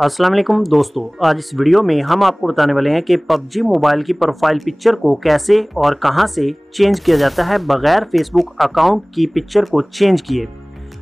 अस्सलाम वालेकुम दोस्तों, आज इस वीडियो में हम आपको बताने वाले हैं कि PUBG मोबाइल की प्रोफ़ाइल पिक्चर को कैसे और कहाँ से चेंज किया जाता है बगैर फेसबुक अकाउंट की पिक्चर को चेंज किए।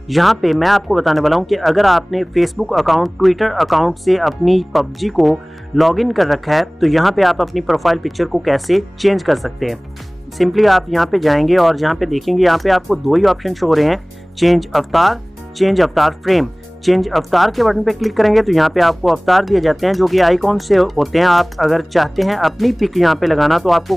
यहाँ पे मैं आपको बताने वाला हूँ कि अगर आपने फेसबुक अकाउंट, ट्विटर अकाउंट से अपनी PUBG को लॉगिन कर रखा है तो यहाँ पे आप अपनी प्रोफ़ाइल पिक्चर को कैसे चेंज कर सकते हैं। सिंपली आप यहाँ पे जाएँगे और यहाँ पे देखेंगे, यहाँ पे आपको दो ही ऑप्शन शो हो रहे हैं, चेंज अवतार चेंज अवतार फ्रेम। चेंज अवतार के बटन पे क्लिक करेंगे तो यहाँ पे आपको अवतार दिए जाते हैं जो कि आइकॉन से होते हैं। आप अगर चाहते हैं अपनी पिक यहाँ पे लगाना तो आपको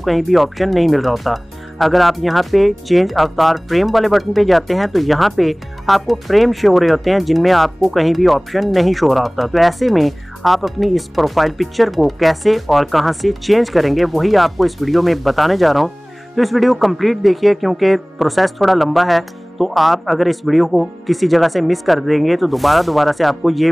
कहीं भी ऑप्शन नहीं मिल रहा होता। अगर आप यहाँ पे चेंज अवतार फ्रेम वाले बटन पे जाते हैं तो यहाँ पे आपको फ्रेम शो हो रहे होते हैं जिनमें आपको कहीं भी ऑप्शन नहीं शो हो रहा होता। तो ऐसे में आप अपनी इस प्रोफ़ाइल पिक्चर को कैसे और कहाँ से चेंज करेंगे वही आपको इस वीडियो में बताने जा रहा हूँ। तो इस वीडियो कंप्लीट देखिए क्योंकि प्रोसेस थोड़ा लंबा है। तो आप अगर इस वीडियो को किसी जगह से मिस कर देंगे तो दोबारा दोबारा से आपको ये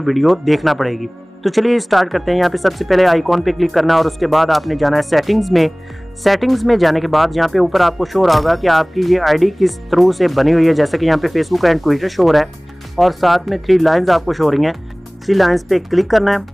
वीडियो देखना पड़ेगी। तो चलिए स्टार्ट करते हैं। यहाँ पे सबसे पहले आइकॉन पे क्लिक करना और उसके बाद आपने जाना है सेटिंग्स में। सेटिंग्स में जाने के बाद यहाँ पे ऊपर आपको शो रहा होगा कि आपकी ये आईडी किस थ्रू से बनी हुई है, जैसे कि यहाँ पे फेसबुक एंड ट्विटर शो रहा है और साथ में थ्री लाइन्स आपको शो हो रही हैं। थ्री लाइन्स पे क्लिक करना है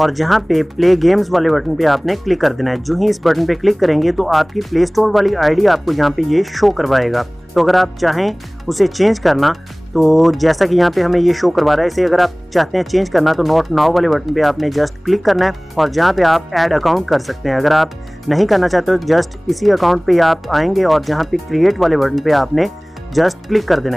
और जहाँ पे प्ले गेम्स वाले बटन पे आपने क्लिक कर देना है। जो ही इस बटन पे क्लिक करेंगे तो आपकी प्ले स्टोर वाली आईडी आपको यहाँ पे ये शो करवाएगा। तो अगर आप चाहें उसे चेंज करना। तो जैसा कि यहाँ पे हमें ये शो करवा रहा है, इसे अगर आप चाहते हैं चेंज करना तो नोट नाउ वाले बटन पे आपने जस्ट क्लिक करना है और जहाँ पे आप ऐड अकाउंट कर सकते हैं। अगर आप नहीं करना चाहते तो जस्ट इसी अकाउंट पे आप आएँगे और जहाँ पे क्रिएट वाले बटन पे आपने जस्ट क्लिक कर देना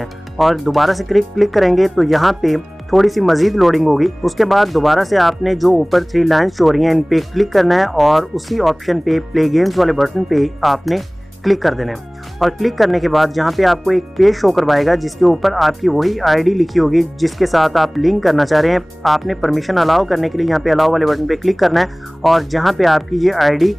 है। और दोबारा से क्लिक क्लिक करेंगे तो यहाँ पे थोड़ी सी मजीद लोडिंग होगी। उसके बाद दोबारा से आपने जो ऊपर थ्री लाइन्स शो रही हैं, इन पे क्लिक करना है और उसी ऑप्शन पे प्ले गेम्स वाले बटन पे आपने क्लिक कर देना है। और क्लिक करने के बाद जहाँ पे आपको एक पेज शो करवाएगा, जिसके ऊपर आपकी वही आईडी लिखी होगी, जिसके साथ आप लिंक करना चाह रहे हैं। आपने परमिशन अलाउ करने के लिए यहाँ पे अलाउ वाले बटन पे क्लिक करना है और जहाँ पे आपकी ये आईडी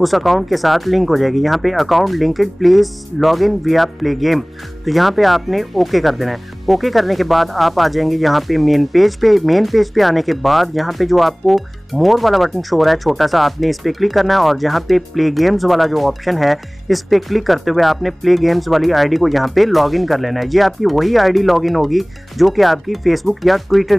उस अकाउंट के साथ लिंक हो जाएगी। यहाँ पे account linked please log in via play game तो यहाँ पे आपने ओके कर देना है। ओके करने के बाद आप आ जाएँगे यहाँ पे मेन पेज पे। मेन पेज पे आने के बाद यहाँ पे जो आपको मोर वाला बटन शो हो रहा है, छोटा सा, आपने इस पर क्लिक करना है और जहाँ पे प्ले गेम्स वाला जो ऑप्शन है, इस पर क्लिक करते हुए आपने प्ले गेम्स वाली आईडी को यहाँ पे लॉगिन कर लेना है। ये आपकी वही आईडी लॉगिन होगी जो कि आपकी फेसबुक या ट्विटर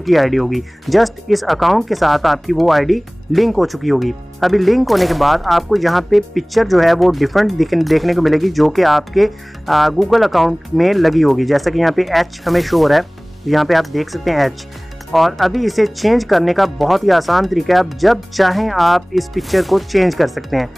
की आईडी होगी। जस्ट इस अकाउंट के साथ आपकी वो आईडी लिंक हो चुकी होगी। अभी लिंक होने के बाद आपको यहाँ पे पिक्चर जो है वो डिफरेंट देखने को मिलेगी जो कि आपके गूगल अकाउंट में लगी होगी। जैसा कि यहाँ पे एच हमें शो हो रहा है यहाँ पे आप देख सकते हैं एच और अभी इसे चेंज करने का बहुत ही आसान तरीका है। आप जब चाहें आप इस पिक्चर को चेंज कर सकते हैं।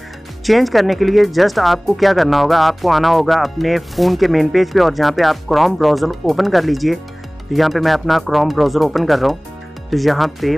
चेंज करने के लिए जस्ट आपको क्या करना होगा? आपको आना होगा अपने फ़ोन के मेन पेज पे और जहाँ पे आप क्रोम ब्राउज़र ओपन कर लीजिए। तो यहाँ पे मैं अपना क्रोम ब्राउज़र ओपन कर रहा हूँ। तो यहाँ पे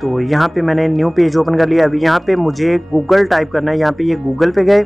तो यहाँ पे मैंने न्यू पेज ओपन कर लिया। अभी यहाँ पे मुझे गूगल टाइप करना है। यहाँ पे ये गूगल पे गए।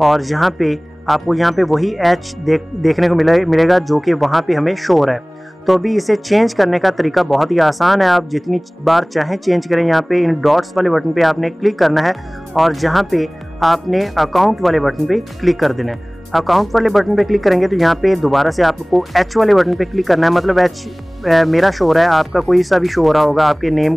और यहाँ पे आपको यहाँ पे वही एच देख, देखने को मिले, मिलेगा जो कि वहाँ पे हमें शो रहा है। तो अभी इसे चेंज करने का तरीका बहुत ही आसान है। आप जितनी बार चाहें चेंज करें। यहाँ पे इन डॉट्स वाले बटन पे आपने क्लिक करना है और जहाँ पे आपने अकाउंट वाले बटन पे क्लिक कर देना है। अकाउंट वाले बटन पे क्लिक करेंगे तो यहाँ पे दोबारा से आपको एच वाले बटन पे क्लिक करना है। मतलब एच मेरा शो रहा है, आपका कोई सा भी शो रहा होगा, आपके नेम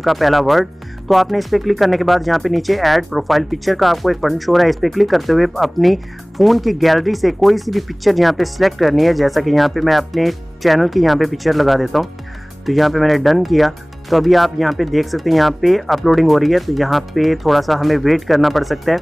का पहला वर्ड तो आपने इस पर क्लिक करने के बाद यहाँ पे नीचे ऐड प्रोफ़ाइल पिक्चर का आपको एक बटन शो रहा है, इस पर क्लिक करते हुए अपनी फ़ोन की गैलरी से कोई सी भी पिक्चर यहाँ पे सिलेक्ट करनी है, जैसा कि यहाँ पे मैं अपने चैनल की यहाँ पे पिक्चर लगा देता हूँ। तो यहाँ पे मैंने डन किया तो अभी आप यहाँ पे देख सकते हैं, यहाँ पे अपलोडिंग हो रही है तो यहाँ पे थोड़ा सा हमें वेट करना पड़ सकता है।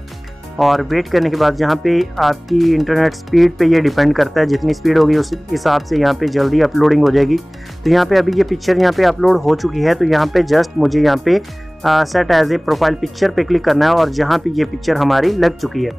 और वेट करने के बाद यहाँ पे आपकी इंटरनेट स्पीड पे ये डिपेंड करता है, जितनी स्पीड होगी उस हिसाब से यहाँ पे जल्दी अपलोडिंग हो जाएगी। तो यहाँ पे अभी ये पिक्चर यहाँ पे अपलोड हो चुकी है तो यहाँ पे जस्ट मुझे यहाँ पे set as a profile picture पे क्लिक करना है और जहाँ पे ये पिक्चर हमारी लग चुकी है।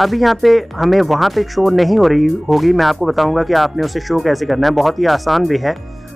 अभी यहाँ पे हमें वहाँ पे शो नहीं हो रही होगी, मैं आपको बताऊँगा कि आपने उसे शो कैसे करना है। बहुत ही आसान वे है।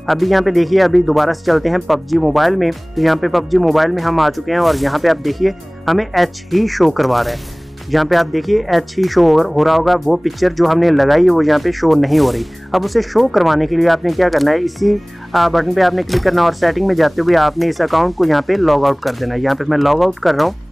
अभी यहाँ पे देखिए, अभी दोबारा से चलते हैं पबजी मोबाइल में। तो यहाँ पे पबजी मोबाइल में हम आ चुके हैं और यहाँ पे आप देखिए, हमें एच ही शो करवा रहा है। यहाँ पे आप देखिए एच ही शो हो रहा होगा, वो पिक्चर जो हमने लगाई है, वो यहाँ पे शो नहीं हो रही। अब उसे शो करवाने के लिए आपने क्या करना है? इसी बटन पे आपने क्लिक करना और सेटिंग में जाते हुए आपने इस अकाउंट को यहाँ पे लॉग आउट कर देना है। यहाँ पे मैं लॉग आउट कर रहा हूँ।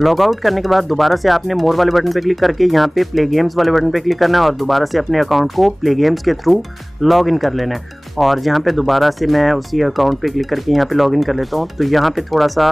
लॉग आउट करने के बाद दोबारा से आपने मोर वाले बटन पे क्लिक करके यहाँ पे प्ले गेम्स वाले बटन पे क्लिक करना है और दोबारा से अपने अकाउंट को प्ले गेम्स के थ्रू लॉग इन कर लेना है। और यहाँ पे दोबारा से मैं उसी अकाउंट पे क्लिक करके यहाँ पे लॉग इन कर लेता हूँ तो यहाँ पे थोड़ा सा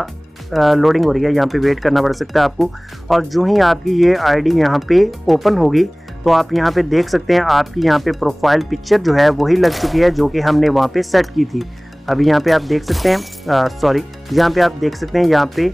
लोडिंग हो रही है, यहाँ पे वेट करना पड़ सकता है आपको। और जो ही आपकी ये आईडी यहाँ पर ओपन होगी तो आप यहाँ पे देख सकते हैं, आपकी यहाँ पे प्रोफ़ाइल पिक्चर जो है, वही लग चुकी है, जो कि हमने वहाँ पे सेट की थी। अभी यहाँ पे आप देख सकते हैं सॉरी यहाँ पे आप देख सकते हैं, यहाँ पे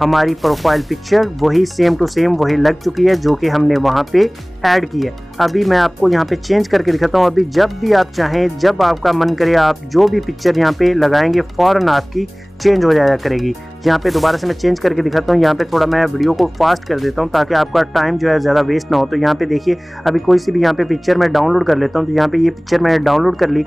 हमारी प्रोफ़ाइल पिक्चर वही सेम टू सेम वही लग चुकी है जो कि हमने वहाँ पे ऐड की है। अभी मैं आपको यहाँ पे चेंज करके दिखाता हूँ। अभी जब भी आप चाहें, जब आपका मन करे, आप जो भी पिक्चर यहाँ पे लगाएँगे, फ़ौरन आपकी चेंज हो जाया करेगी। यहाँ पे दोबारा से मैं चेंज करके दिखाता हूँ। यहाँ पे थोड़ा मैं वीडियो को फास्ट कर देता हूँ ताकि आपका टाइम जो है ज़्यादा वेस्ट ना हो। तो यहाँ पे देखिए, अभी कोई सी भी यहाँ पे पिक्चर मैं डाउनलोड कर लेता हूँ। तो यहाँ पे ये पिक्चर मैंने डाउनलोड कर ली।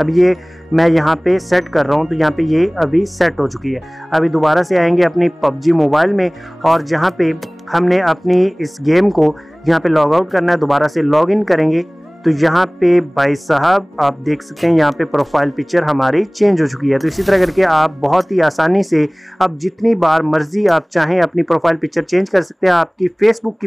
अभी ये मैं यहाँ पे सेट कर रहा हूँ तो यहाँ पे ये अभी सेट हो चुकी है। अभी दोबारा से आएँगे अपनी पबजी मोबाइल में, और जहाँ पे हमने अपनी इस गेम को यहाँ पे लॉग आउट करना है, दोबारा से लॉग इन करेंगे। तो यहाँ पे भाई साहब, आप देख सकते हैं यहाँ पे प्रोफ़ाइल पिक्चर हमारी चेंज हो चुकी है। तो इसी तरह करके आप बहुत ही आसानी से अब जितनी बार मर्ज़ी आप चाहें अपनी प्रोफ़ाइल पिक्चर चेंज कर सकते हैं। आपकी फेसबुक की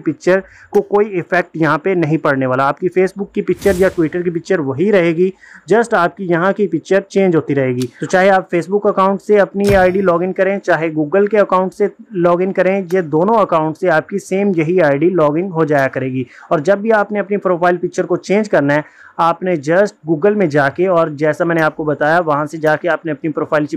पिक्चर को कोई इफ़ेक्ट यहाँ पे नहीं पड़ने वाला। आपकी फेसबुक की पिक्चर या ट्विटर की पिक्चर वही रहेगी। जस्ट आपकी यहाँ की पिक्चर चेंज होती रहेगी। तो चाहे आप फेसबुक अकाउंट से अपनी आई डी करें, चाहे गूगल के अकाउंट से लॉग करें, ये दोनों अकाउंट से आपकी सेम यही आई डी हो जाया करेगी। और जब भी आपने अपनी प्रोफ़ाइल पिक्चर को चेंज चेंज करना है, आपने जस्ट गूगल में जाके और जैसा मैंने आपको बताया, वहाँ से जाके आपने अपनी प्रोफ़ाइल की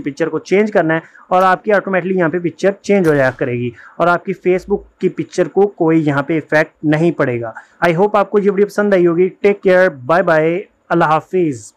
पिक्चर को चेंज करना है और आपकी ऑटोमेटिकली यहाँ पे पिक्चर चेंज हो जाया करेगी और आपकी फेसबुक की पिक्चर को कोई यहाँ पे इफ़ेक्ट नहीं पड़ेगा। आई होप आपको ये वीडियो पसंद आई होगी। टेक केयर बाय बाय अल्लाह हाफिज़।